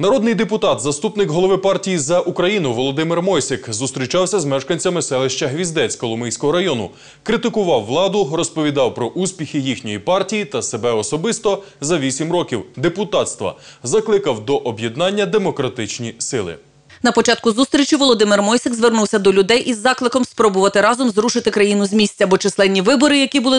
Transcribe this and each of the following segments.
Народний депутат, заступник голови партії за Україну Володимир Мойсик зустрічався з мешканцями селища Гвіздець Коломийського району, критикував владу, розповідав про успіхи їхньої партії та себе особисто за вісім років депутатства, закликав до об'єднання демократичні сили. На початку зустрічі Володимир Мойсик звернувся до людей із закликом спробувати разом зрушити країну з місця, бо численні вибори, які були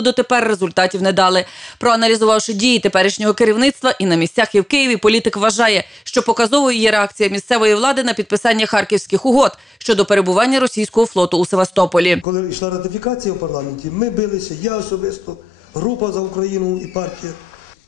дотепер, результатів не дали. Проаналізувавши дії теперішнього керівництва і на місцях, і в Києві, політик вважає, що показовою є реакція місцевої влади на підписання харківських угод щодо перебування російського флоту у Севастополі. Коли йшла ратифікація в парламенті, ми билися, я особисто, група за Україну і партія.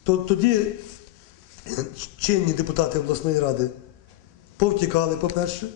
То тоді чинні депутати обласної ради повтікали, по-перше,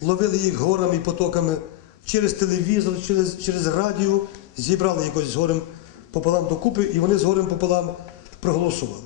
ловили їх горами і потоками через телевізор, через, через радіо, зібрали якось з горем пополам докупи, і вони з горем пополам проголосували.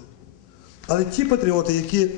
Але ті патріоти, які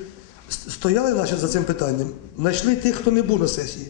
стояли наші за цим питанням, знайшли тих, хто не був на сесії.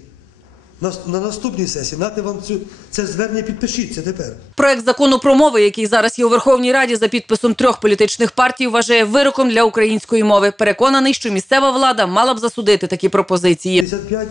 На, на наступній сесії. Нате вам цю, це звернення підпишіться тепер. Проект закону про мови, який зараз є у Верховній Раді за підписом трьох політичних партій, вважає вироком для української мови. Переконаний, що місцева влада мала б засудити такі пропозиції. 55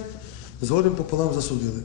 згодом пополам засудили.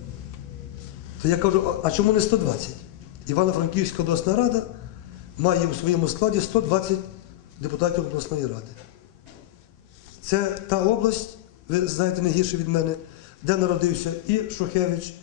То я кажу, а чому не 120? Івано-Франківська обласна рада має у своєму складі 120 депутатів обласної ради. Це та область, ви знаєте не гірше від мене, де народився і Шухевич,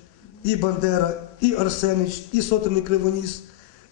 і Бандера, і Арсенич, і Сотенний Кривоніс,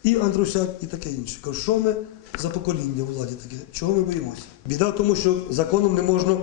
і Андрусяк, і таке інше. Кажу, що ми за покоління у владі таке? Чого ми боїмося? Біда в тому, що законом не можна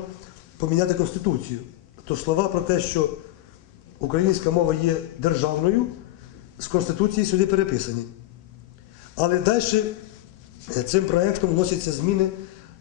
поміняти Конституцію. То слова про те, що українська мова є державною, з Конституції сюди переписані. Але далі цим проєктом вносяться зміни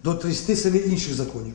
до 37 інших законів,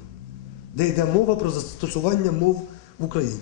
де йде мова про застосування мов в Україні.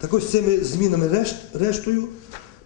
Так ось цими змінами решт, рештою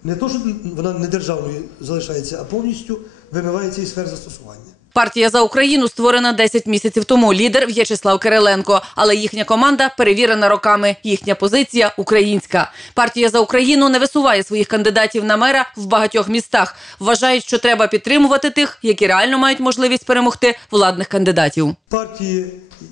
не то, що вона не державною залишається, а повністю вимивається із сфер застосування. Партія за Україну створена 10 місяців тому. Лідер В'ячеслав Кириленко. Але їхня команда перевірена роками. Їхня позиція українська. Партія за Україну не висуває своїх кандидатів на мера в багатьох містах. Вважають, що треба підтримувати тих, які реально мають можливість перемогти владних кандидатів. партії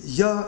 я,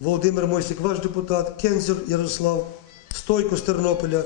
Володимир Мойсик, ваш депутат, Кензер Ярослав, Стойко з Тернополя,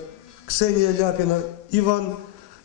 Ксенія Ляпіна, Іван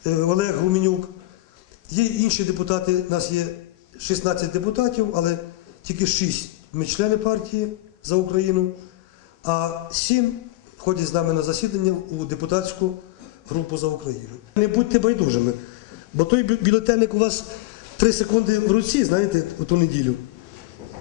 е, Олег Гуменюк. Є інші депутати, у нас є 16 депутатів, але тільки 6 ми члени партії за Україну, а 7 ходять з нами на засідання у депутатську групу за Україну. Не будьте байдужими, бо той бю- бюлетенник у вас 3 секунди в руці, знаєте, у ту неділю.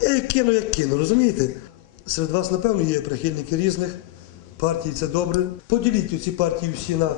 Я як кину, як кину, розумієте? Серед вас, напевно, є прихильники різних партій, це добре. Поділіть ці партії всі на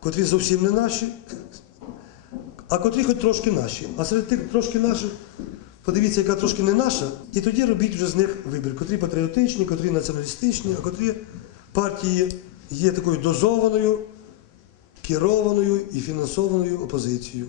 котрі зовсім не наші, а котрі хоч трошки наші. А серед тих трошки наших, подивіться, яка трошки не наша, і тоді робіть вже з них вибір. Котрі патріотичні, котрі націоналістичні, а котрі партії є такою дозованою, керованою і фінансованою опозицією.